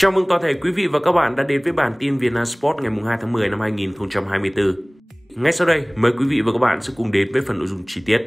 Chào mừng toàn thể quý vị và các bạn đã đến với bản tin Vietnam Sport ngày 2 tháng 10 năm 2024. Ngay sau đây, mời quý vị và các bạn sẽ cùng đến với phần nội dung chi tiết.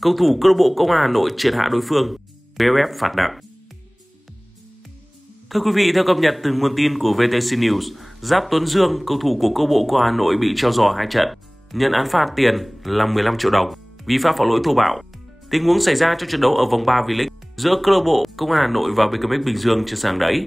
Cầu thủ câu lạc bộ Công an Hà Nội triệt hạ đối phương, VFF phạt nặng. Thưa quý vị, theo cập nhật từ nguồn tin của VTC News, Giáp Tuấn Dương, cầu thủ của câu bộ Công an Hà Nội bị treo giò hai trận, nhận án phạt tiền là 15 triệu đồng vì phạm phạm lỗi thô bạo. Tình huống xảy ra trong trận đấu ở vòng 3 V-League giữa câu lạc bộ Công an Hà Nội và BKMX Bình Dương trên sàn đấy.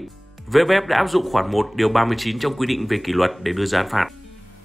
VFF đã áp dụng khoản 1 điều 39 trong quy định về kỷ luật để đưa ra án phạt.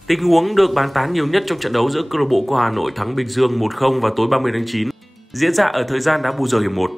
Tình huống được bàn tán nhiều nhất trong trận đấu giữa câu lạc bộ Công an Hà Nội thắng Bình Dương 1-0 vào tối 30 tháng 9 diễn ra ở thời gian đá bù giờ hiệp 1.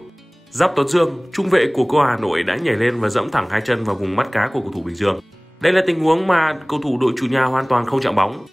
Giáp Tuấn Dương, trung vệ của Công an Hà Nội đã nhảy lên và dẫm thẳng hai chân vào vùng mắt cá của cầu thủ Bình Dương. Đây là tình huống mà cầu thủ đội chủ nhà hoàn toàn không chạm bóng.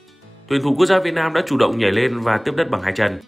Tuyển thủ quốc gia Việt Nam đã chủ động nhảy lên và tiếp đất bằng hai chân.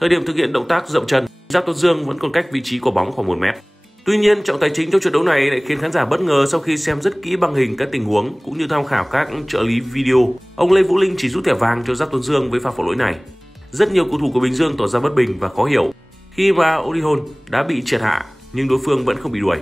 Thời điểm thực hiện động tác dậm chân, Giáp Tuấn Dương vẫn còn cách vị trí của bóng khoảng 1 mét. Tuy nhiên, trọng tài chính trong trận đấu này lại khiến khán giả bất ngờ sau khi xem rất kỹ băng hình các tình huống cũng như tham khảo các trợ lý video. Ông Lê Vũ Linh chỉ rút thẻ vàng cho Giáp Tuấn Dương với pha phổ lỗi này. Rất nhiều cầu thủ của Bình Dương tỏ ra bất bình và khó hiểu khi mà Orihon đã bị triệt hạ nhưng đối phương vẫn không bị đuổi.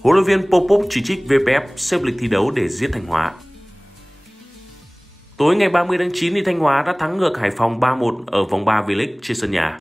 Huấn luyện viên Popov chỉ trích VPF xếp lịch thi đấu để giết Thanh Hóa. Tối ngày 30 tháng 9 thì Thanh Hóa đã thắng ngược Hải Phòng 3-1 ở vòng 3 V-League trên sân nhà.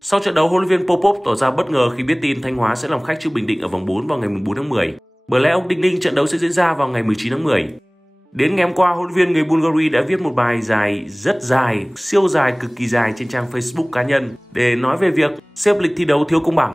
Sau trận đấu, huấn luyện viên Popov tỏ ra bất ngờ khi biết tin Thanh Hóa sẽ làm khách trước Bình Định ở vòng 4 vào ngày 4 tháng 10. Bởi lẽ ông đinh ninh trận đấu sẽ diễn ra vào ngày 19 tháng 10. Đến ngày hôm qua, huấn luyện viên người Bulgaria đã viết một bài dài rất dài, siêu dài, cực kỳ dài trên trang Facebook cá nhân để nói về việc xếp lịch thi đấu thiếu công bằng.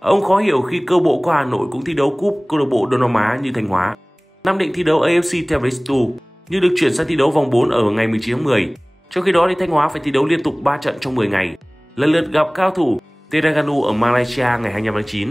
Ông khó hiểu khi cơ bộ của Hà Nội cũng thi đấu cúp câu lạc bộ Đông Nam Á như Thanh Hóa. Nam Định thi đấu AFC Terrace 2 nhưng được chuyển sang thi đấu vòng 4 ở ngày 19 tháng 10. Trong khi đó thì Thanh Hóa phải thi đấu liên tục 3 trận trong 10 ngày, lần lượt gặp cao thủ Terengganu ở Malaysia ngày 25 tháng 9.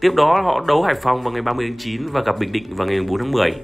Tiếp đó họ đấu Hải Phòng vào ngày 30 tháng 9 và gặp Bình Định vào ngày 4 tháng 10.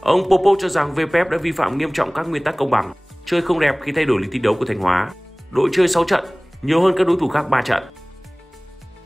Ông Popo cho rằng VPF đã vi phạm nghiêm trọng các nguyên tắc công bằng, chơi không đẹp khi thay đổi lịch thi đấu của Thanh Hóa. Đội chơi 6 trận, nhiều hơn các đối thủ khác 3 trận.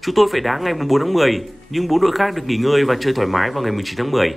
Chúng tôi phải đá ngày 4 tháng 10, nhưng bốn đội khác được nghỉ ngơi và chơi thoải mái vào ngày 19 tháng 10.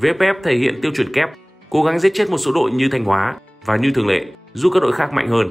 VPF thể hiện tiêu chuẩn kép, cố gắng giết chết một số đội như Thanh Hóa và như thường lệ, giúp các đội khác mạnh hơn.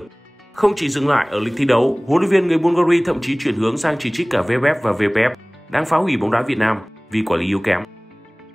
Không chỉ dừng lại ở lịch thi đấu, huấn luyện viên người Bulgaria thậm chí chuyển hướng sang chỉ trích cả VFF và VPF đang phá hủy bóng đá Việt Nam vì quản lý yếu kém.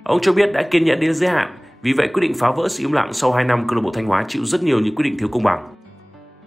Ông cho biết đã kiên nhẫn đến giới hạn, vì vậy quyết định phá vỡ sự im lặng sau 2 năm câu lạc bộ Thanh Hóa chịu rất nhiều những quyết định thiếu công bằng.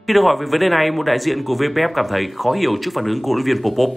Khi được hỏi về vấn đề này, một đại diện của VPF cảm thấy khó hiểu trước phản ứng của huấn luyện viên Popov.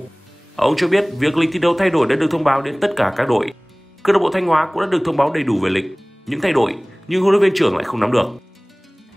Ông cho biết việc lịch thi đấu thay đổi đã được thông báo đến tất cả các đội. Câu lạc bộ Thanh Hóa cũng đã được thông báo đầy đủ về lịch, những thay đổi nhưng huấn luyện viên trưởng lại không nắm được.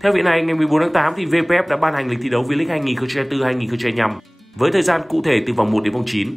Theo vị này, ngày 14 tháng 8 thì VPF đã ban hành lịch thi đấu V-League 2024-2025 với thời gian cụ thể từ vòng 1 đến vòng 9.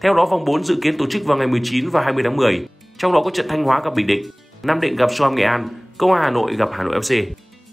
Theo đó, vòng 4 dự kiến tổ chức vào ngày 19 và 20 tháng 10, trong đó có trận Thanh Hóa gặp Bình Định, Nam Định gặp Soam Nghệ An, Công an Hà Nội gặp Hà Nội FC.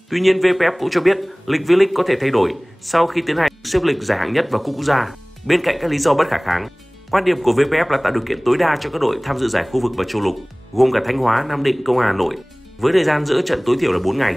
Tuy nhiên, VPF cũng cho biết lịch V-League có thể thay đổi sau khi tiến hành xếp lịch giải hạng nhất và cúp quốc gia, bên cạnh các lý do bất khả kháng. Quan điểm của VPF là tạo điều kiện tối đa cho các đội tham dự giải khu vực và châu lục, gồm cả Thanh Hóa, Nam Định, Công an Hà Nội, với thời gian giữa trận tối thiểu là 4 ngày.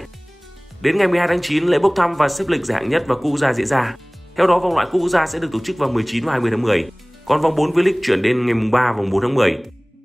Đến ngày 12 tháng 9, lễ bốc thăm và xếp lịch giải hạng nhất và cúp quốc gia diễn ra. Theo đó, vòng loại cúp quốc gia sẽ được tổ chức vào 19 và 20 tháng 10, còn vòng 4 V-League chuyển đến ngày mùng 3 và 4 tháng 10.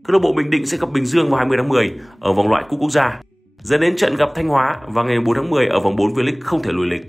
Câu lạc bộ Bình Định sẽ gặp Bình Dương vào 20 tháng 10 ở vòng loại cúp quốc gia. Dẫn đến trận gặp Thanh Hóa vào ngày 4 tháng 10 ở vòng 4 V-League không thể lùi lịch.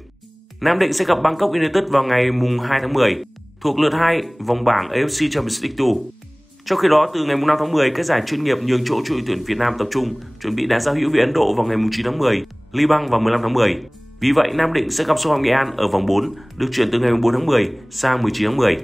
Nam Định sẽ gặp Bangkok United vào ngày mùng 2 tháng 10 thuộc lượt 2 vòng bảng AFC Champions League 2. Trong khi đó, từ ngày 5 tháng 10, các giải chuyên nghiệp nhường chỗ cho đội tuyển Việt Nam tập trung chuẩn bị đá giao hữu với Ấn Độ vào ngày 9 tháng 10, Liban vào 15 tháng 10. Vì vậy, Nam Định sẽ gặp Sông Nghệ An ở vòng 4, được chuyển từ ngày 4 tháng 10 sang 19 tháng 10.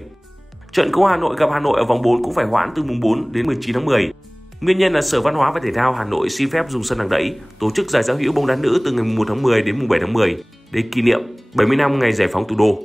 Trận Công Hà Nội gặp Hà Nội ở vòng 4 cũng phải hoãn từ mùng 4 đến 19 tháng 10. Nguyên nhân là Sở Văn hóa và Thể thao Hà Nội xin phép dùng sân hàng đẩy tổ chức giải giao hữu bóng đá nữ từ ngày 1 tháng 10 đến mùng 7 tháng 10 để kỷ niệm 70 năm ngày giải phóng thủ đô.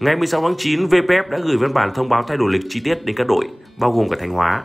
Ngày 16 tháng 9, VPF đã gửi văn bản thông báo thay đổi lịch chi tiết đến các đội, bao gồm cả Thanh Hóa.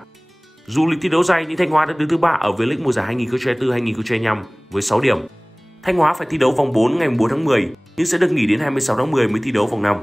Dù lịch thi đấu dày nhưng Thanh Hóa đã đứng thứ ba ở V-League mùa giải 2024-2025 với 6 điểm. Thanh Hóa phải thi đấu vòng 4 ngày 4 tháng 10 nhưng sẽ được nghỉ đến 26 tháng 10 mới thi đấu vòng 5.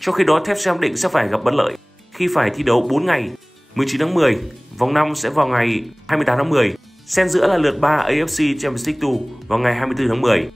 Trong khi đó, Thép Xem Định sẽ phải gặp bất lợi khi phải thi đấu 4 ngày 19 tháng 10, vòng 5 sẽ vào ngày 28 tháng 10, xen giữa là lượt 3 AFC Champions League 2 vào ngày 24 tháng 10.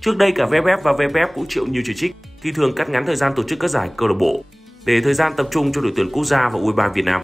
Trước đây cả VFF và VFF cũng chịu nhiều chỉ trích khi thường cắt ngắn thời gian tổ chức các giải câu lạc bộ để thời gian tập trung cho đội tuyển quốc gia và U23 Việt Nam.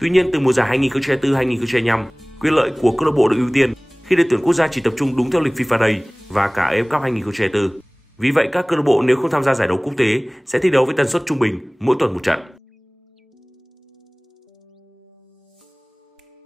Tuy nhiên từ mùa giải 2024-2025, quyền lợi của câu lạc bộ được ưu tiên khi đội tuyển quốc gia chỉ tập trung đúng theo lịch FIFA Day và cả AFF Cup 2024. Vì vậy các câu lạc bộ nếu không tham gia giải đấu quốc tế sẽ thi đấu với tần suất trung bình mỗi tuần một trận.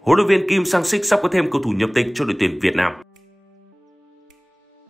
Huấn luyện viên Kim Sang Sik sắp có thêm cầu thủ nhập tịch cho đội tuyển Việt Nam.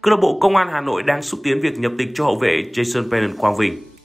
Câu lạc bộ Công an Hà Nội đang xúc tiến việc nhập tịch cho hậu vệ Jason Pennon Quang Vinh.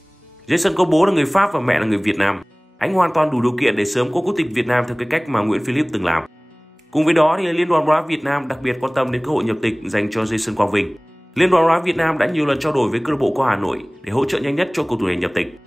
Jason có bố là người Pháp và mẹ là người Việt Nam. Anh hoàn toàn đủ điều kiện để sớm có quốc tịch Việt Nam theo cái cách mà Nguyễn Philip từng làm. Cùng với đó thì Liên đoàn bóng đá Việt Nam đặc biệt quan tâm đến cơ hội nhập tịch dành cho Jason Quang Vinh. Liên đoàn bóng đá Việt Nam đã nhiều lần trao đổi với câu lạc bộ của Hà Nội để hỗ trợ nhanh nhất cho cầu thủ này nhập tịch.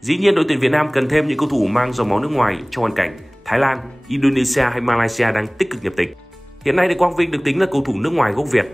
Dĩ nhiên đội tuyển Việt Nam cần thêm những cầu thủ mang dòng máu nước ngoài trong hoàn cảnh Thái Lan, Indonesia hay Malaysia đang tích cực nhập tịch. Hiện nay thì Quang Vinh được tính là cầu thủ nước ngoài gốc Việt.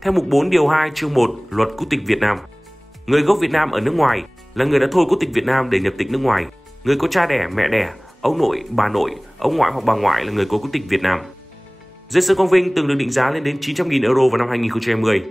Theo mục 4 điều 2 chương 1 Luật Quốc tịch Việt Nam, người gốc Việt Nam ở nước ngoài là người đã thôi quốc tịch Việt Nam để nhập tịch nước ngoài. Người có cha đẻ, mẹ đẻ, ông nội, bà nội, ông ngoại hoặc bà ngoại là người có quốc tịch Việt Nam. Jason Quang Vinh từng được định giá lên đến 900.000 euro vào năm 2020.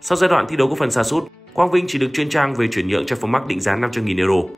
Sau giai đoạn thi đấu có phần xa sút, Quang Vinh chỉ được chuyên trang về chuyển nhượng cho format định giá 500.000 euro.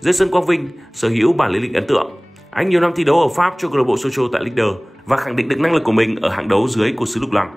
Jason Quang Vinh sở hữu bản lý lịch ấn tượng. Anh nhiều năm thi đấu ở Pháp cho câu lạc bộ Sochaux tại Ligue 1 và khẳng định được năng lực của mình ở hạng đấu dưới của xứ Lục Lăng.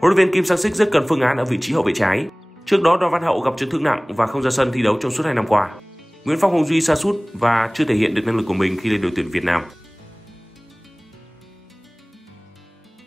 Huấn luyện viên Kim Sang Sik rất cần phương án ở vị trí hậu vệ trái. Trước đó Đoàn Văn Hậu gặp chấn thương nặng và không ra sân thi đấu trong suốt 2 năm qua. Nguyễn Phong Hồng Duy sa sút và chưa thể hiện được năng lực của mình khi lên đội tuyển Việt Nam.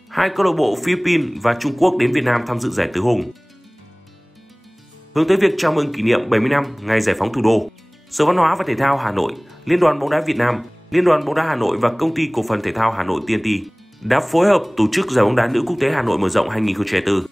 Hai câu lạc bộ Philippines và Trung Quốc đến Việt Nam tham dự giải tứ hùng. Hướng tới việc chào mừng kỷ niệm 70 năm ngày giải phóng thủ đô, Sở Văn hóa và Thể thao Hà Nội, Liên đoàn bóng đá Việt Nam, Liên đoàn bóng đá Hà Nội và Công ty cổ phần thể thao Hà Nội TNT đã phối hợp tổ chức giải bóng đá nữ quốc tế Hà Nội mở rộng 2024.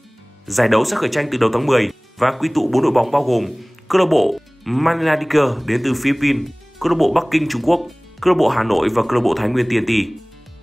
Giải đấu sẽ khởi tranh từ đầu tháng 10 và quy tụ 4 đội bóng bao gồm câu lạc bộ Manila Digger đến từ Philippines, câu lạc bộ Bắc Kinh Trung Quốc, câu lạc bộ Hà Nội và câu lạc bộ Thái Nguyên TNT.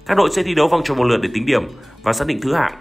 Các đội sẽ thi đấu vòng tròn một lượt để tính điểm và xác định thứ hạng.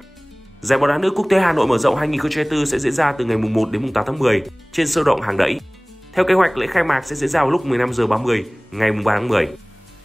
Giải bóng đá nữ quốc tế Hà Nội mở rộng 2024 sẽ diễn ra từ ngày 1 đến 8 tháng 10 trên sơ động hàng đẩy. Theo kế hoạch, lễ khai mạc sẽ diễn ra vào lúc 15 giờ 30 ngày 3 tháng 10.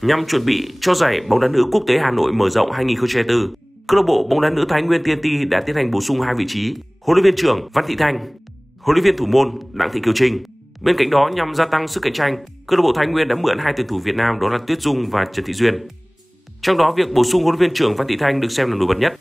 Nhằm chuẩn bị cho giải bóng đá nữ quốc tế Hà Nội mở rộng 2024, câu lạc bộ bóng đá nữ Thái Nguyên TNT đã tiến hành bổ sung hai vị trí: huấn luyện viên trưởng Văn Thị Thanh, huấn luyện viên thủ môn Đặng Thị Kiều Trinh. Bên cạnh đó, nhằm gia tăng sức cạnh tranh, câu lạc bộ Thái Nguyên đã mượn hai tuyển thủ Việt Nam đó là Tuyết Dung và Trần Thị Duyên. Trong đó, việc bổ sung huấn luyện viên trưởng Văn Thị Thanh được xem là nổi bật nhất.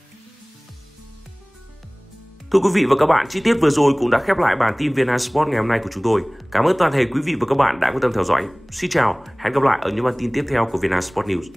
Thưa quý vị và các bạn, chi tiết vừa rồi cũng đã khép lại bản tin Vietnam Sport ngày hôm nay của chúng tôi. Cảm ơn toàn thể quý vị và các bạn đã quan tâm theo dõi. Xin chào, hẹn gặp lại ở những bản tin tiếp theo của Vietnam Sport News.